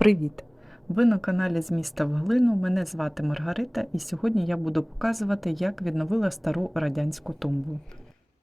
Привіт! Ви на каналі з міста в глину. Мене звати Маргарита, і сьогодні я буду показувати, як відновила стару радянську тумбу.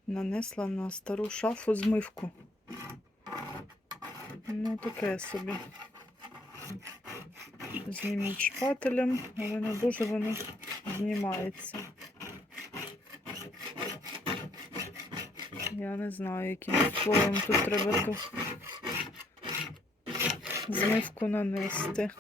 Нанесла на стару шафу змивку. Ну, таке собі. Зніміть шпателем, але не дуже воно знімається. Я не знаю, яким словом тут треба ту змивку нанести.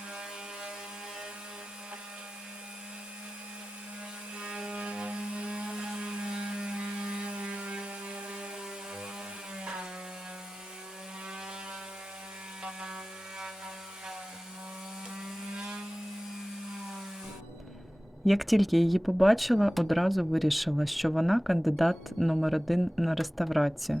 Як тільки її побачила, одразу вирішила, що вона кандидат номер один на реставрацію.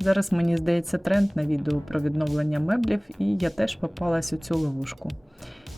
Зараз мені здається тренд на відео про відновлення меблів, і я теж попалась у цю ловушку.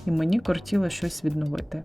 І мені кортіло щось відновити.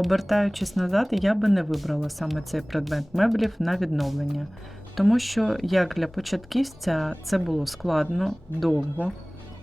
Обертаючись назад, я би не вибрала саме цей предмет меблів на відновлення, тому що, як для початківця, це було складно, довго.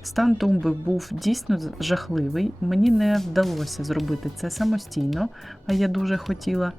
Стан тумби був дійсно жахливий, мені не вдалося зробити це самостійно, а я дуже хотіла.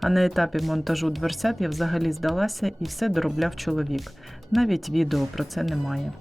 А на етапі монтажу дверцят я взагалі здалася і все доробляв чоловік. Навіть відео про це немає.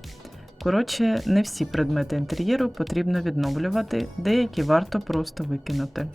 Коротше, не всі предмети інтер'єру потрібно відновлювати, деякі варто просто викинути.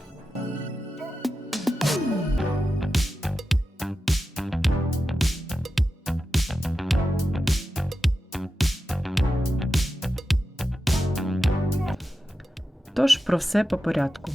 Тож про все по порядку.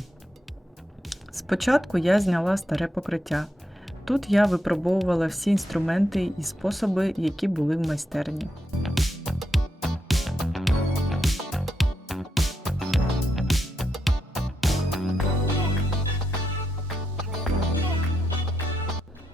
Спочатку я зняла старе покриття. Тут я випробовувала всі інструменти і способи, які були в майстерні.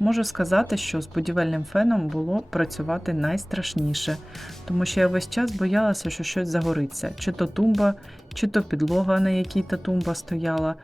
Можу сказати, що з будівельним феном було працювати найстрашніше, тому що я весь час боялася, що щось загориться, чи то тумба, чи то підлога, на якій та тумба стояла.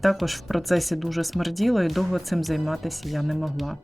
Також в процесі дуже смерділо і довго цим займатися я не могла.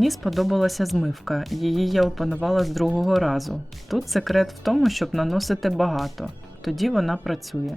Мені сподобалася змивка, її я опанувала з другого разу. Тут секрет в тому, щоб наносити багато, тоді вона працює.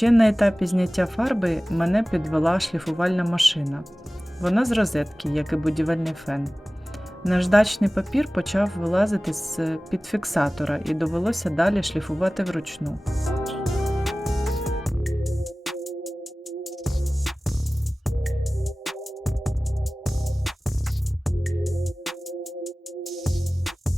Ще на етапі зняття фарби мене підвела шліфувальна машина. Вона з розетки, як і будівельний фен. Наждачний папір почав вилазити з під фіксатора і довелося далі шліфувати вручну.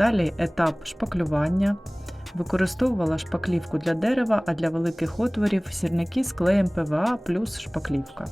Далі етап шпаклювання. Використовувала шпаклівку для дерева, а для великих отворів сірники з клеєм ПВА плюс шпаклівка.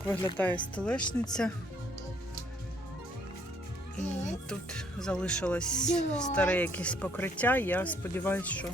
Так виглядає столешниця. Тут залишилось старе якесь покриття. Я сподіваюся, що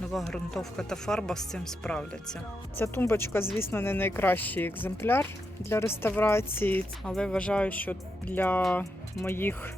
нова ґрунтовка та фарба з цим справляться. Ця тумбочка, звісно, не найкращий екземпляр для реставрації, але вважаю, що для моїх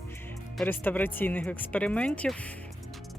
реставраційних експериментів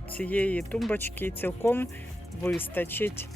цієї тумбочки цілком вистачить.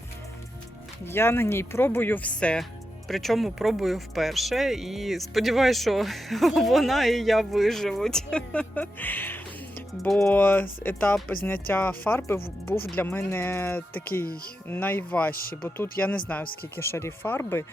Я на ній пробую все. Причому пробую вперше і сподіваюся, що вона і я виживуть. Бо етап зняття фарби був для мене такий найважчий, бо тут я не знаю, скільки шарів фарби,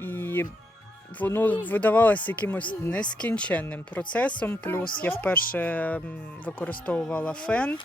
і воно видавалося якимось нескінченним процесом. Плюс я вперше використовувала фен.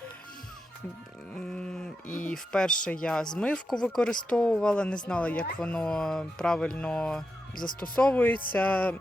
І вперше я змивку використовувала, не знала, як воно правильно застосовується.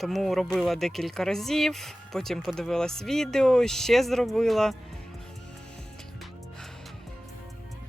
Тому робила декілька разів, потім подивилась відео, ще зробила.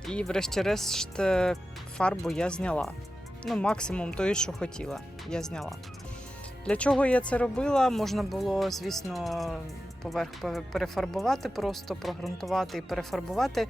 І, врешті-решт, е, фарбу я зняла. Ну, максимум тої, що хотіла, я зняла. Для чого я це робила? Можна було, звісно, поверх перефарбувати, просто прогрунтувати і перефарбувати.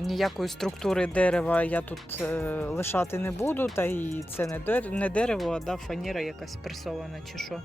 Ніякої структури дерева я тут е, лишати не буду, та і це не, дер- не дерево, а да, фаніра якась пресована чи що.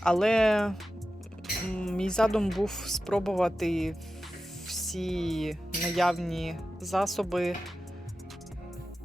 Але мій задум був спробувати всі наявні засоби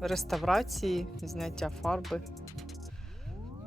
реставрації, зняття фарби.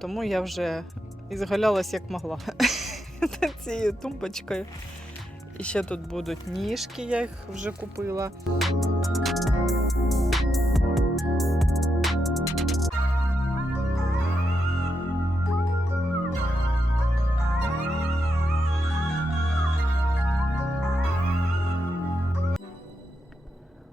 Тому я вже ізгалялась як могла цією тумбочкою. І ще тут будуть ніжки, я їх вже купила.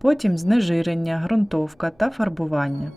Потім знежирення, ґрунтовка та фарбування.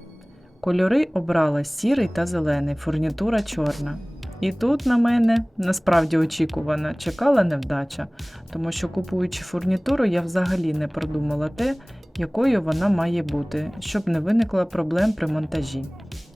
Кольори обрала сірий та зелений, фурнітура чорна. І тут на мене насправді очікувана чекала невдача, тому що купуючи фурнітуру, я взагалі не продумала те, якою вона має бути, щоб не виникло проблем при монтажі.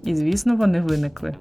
І звісно, вони виникли.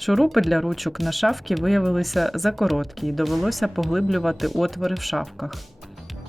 Шурупи для ручок на шафки виявилися закороткі і довелося поглиблювати отвори в шафках.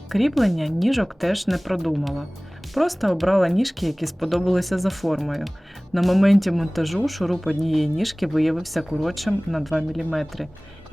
Кріплення ніжок теж не продумала. Просто обрала ніжки, які сподобалися за формою. На моменті монтажу шуруп однієї ніжки виявився коротшим на 2 мм,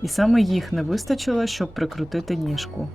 і саме їх не вистачило, щоб прикрутити ніжку.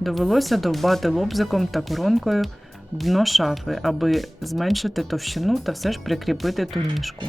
Довелося довбати лобзиком та коронкою дно шафи, аби зменшити товщину та все ж прикріпити ту ніжку.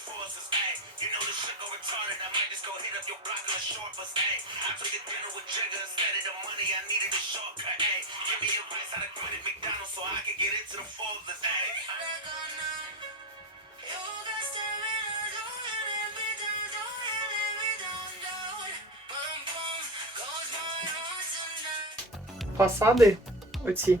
Фасади, оці,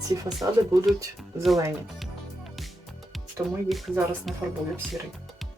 ці фасади будуть зелені. Тому їх зараз не фарбую в сірий.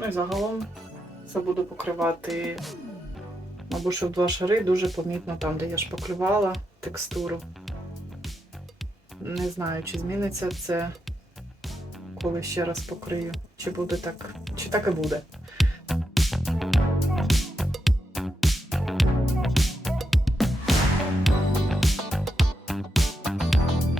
Ну і загалом це буду покривати Мабуть, що в два шари дуже помітно там, де я шпаклювала текстуру. Не знаю, чи зміниться це, коли ще раз покрию. Чи буде так, чи так і буде.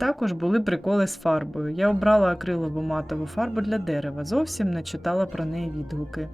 Також були приколи з фарбою. Я обрала акрилову матову фарбу для дерева, зовсім не читала про неї відгуки.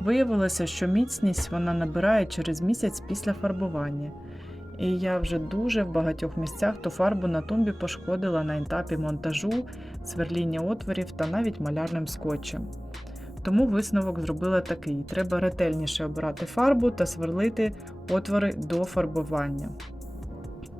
Виявилося, що міцність вона набирає через місяць після фарбування. І я вже дуже в багатьох місцях ту фарбу на тумбі пошкодила на етапі монтажу, сверління отворів та навіть малярним скотчем. Тому висновок зробила такий: треба ретельніше обирати фарбу та сверлити отвори до фарбування.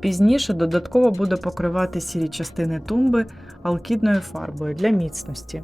Пізніше додатково буду покривати сірі частини тумби алкідною фарбою для міцності.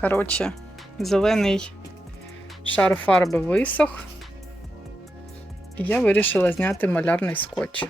Коротше, зелений шар фарби висох. І я вирішила зняти малярний скотч.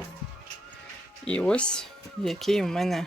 І ось який у мене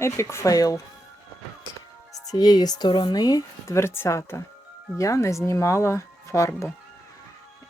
epic fail. З цієї сторони дверцята я не знімала фарбу.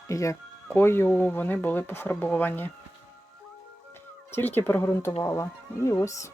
Як якою вони були пофарбовані. Тільки прогрунтувала. І ось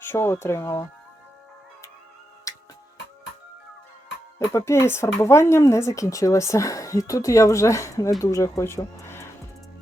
що отримала. Епопея з фарбуванням не закінчилася. І тут я вже не дуже хочу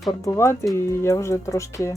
фарбувати, і я вже трошки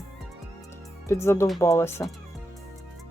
підзадовбалася.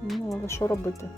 Ну, але що робити?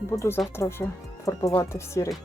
Буду завтра вже фарбувати в сірий.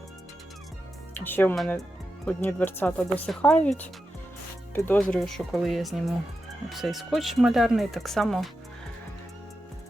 Ще в мене одні дверцята досихають. Підозрюю, що коли я зніму цей скотч малярний, так само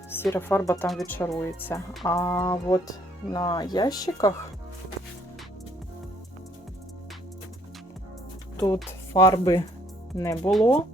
сіра фарба там відшарується. А от на ящиках тут фарби не було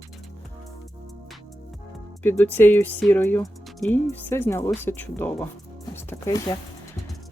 під оцією сірою, і все знялося чудово. Ось такий я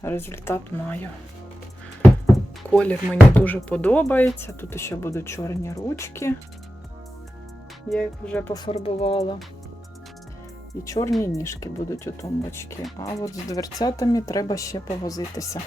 результат маю. Колір мені дуже подобається. Тут ще будуть чорні ручки. Я їх вже пофарбувала. І чорні ніжки будуть у тумбочки. А от з дверцятами треба ще повозитися.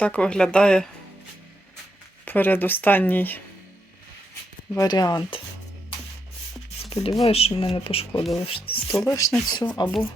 Так виглядає передостанній варіант. Сподіваюсь, що ми не пошкодили столешницю, або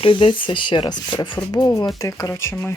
прийдеться ще раз перефарбовувати. Коротше, ми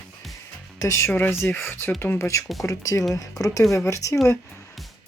тисячу разів цю тумбочку крутили, крутили, вертіли,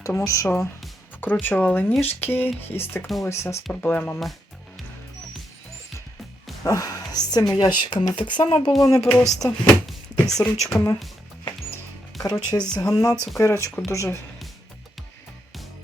тому що вкручували ніжки і стикнулися з проблемами. З цими ящиками так само було непросто. З ручками. Коротше, з гамна цукерочку дуже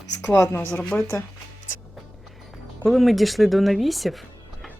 складно зробити. Коли ми дійшли до навісів,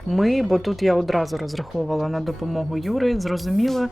ми, бо тут я одразу розраховувала на допомогу Юри, зрозуміла,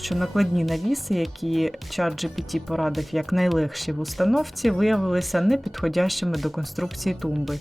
що накладні навіси, які чат GPT порадив як найлегші в установці, виявилися непідходящими до конструкції тумби.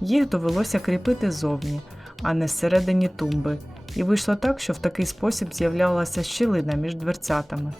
Їх довелося кріпити ззовні, а не зсередині тумби. І вийшло так, що в такий спосіб з'являлася щілина між дверцятами.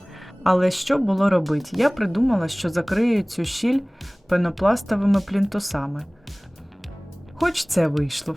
Але що було робити? Я придумала, що закрию цю щіль пенопластовими плінтусами. Хоч це вийшло.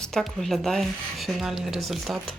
Ось так виглядає фінальний результат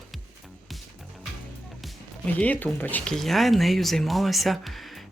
моєї тумбочки. Я нею займалася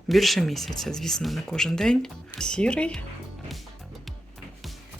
більше місяця. Звісно, не кожен день. Сірий,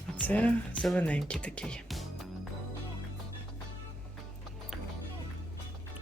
а це зелененький такий.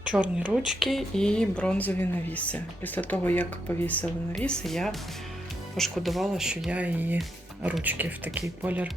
Чорні ручки і бронзові навіси. Після того, як повісили навіси, я пошкодувала, що я її ручки в такий колір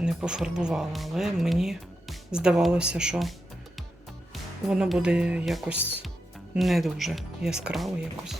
не пофарбувала, але мені здавалося, що воно буде якось не дуже яскраво якось.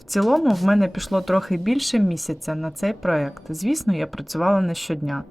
В цілому в мене пішло трохи більше місяця на цей проект. Звісно, я працювала не щодня.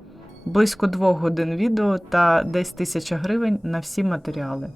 Близько двох годин відео та десь тисяча гривень на всі матеріали.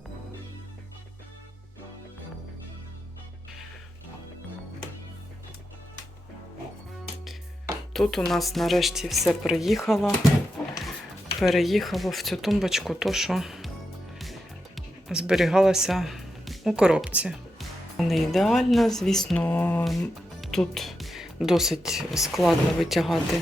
Тут у нас нарешті все приїхало. Переїхало в цю тумбочку, то що зберігалося у коробці. Не ідеально, звісно, тут досить складно витягати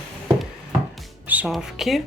шафки.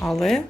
Але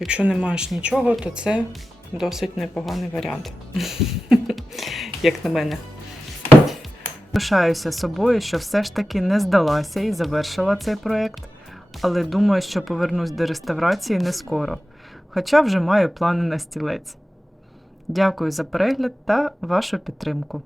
якщо не маєш нічого, то це досить непоганий варіант. Як на мене. Пишаюся собою, що все ж таки не здалася і завершила цей проєкт, але думаю, що повернусь до реставрації не скоро, хоча вже маю плани на стілець. Дякую за перегляд та вашу підтримку.